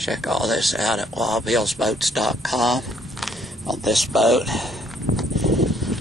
Check all this out at wildbillsboats.com on this boat.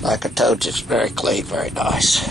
Like I told you, it's very clean, very nice.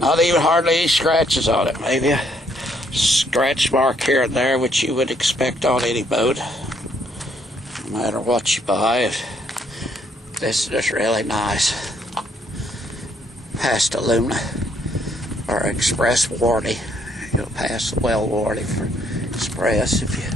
Not even hardly any scratches on it. Maybe a scratch mark here and there, which you would expect on any boat. No matter what you buy, this is really nice. Past Alumna or Xpress warranty. You'll pass the well warranty for Xpress if you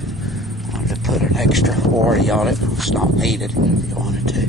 put an extra warranty on it. It's not needed if you wanted to.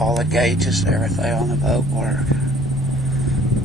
All the gauges everything on the boat work.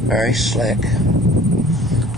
Very slick.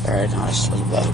Very nice little boat.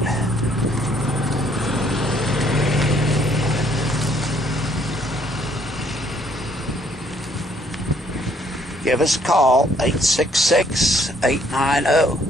Give us a call, 866 890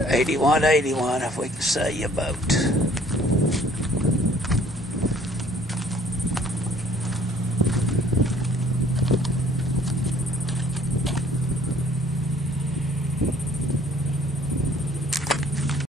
8181 if we can sell you a boat.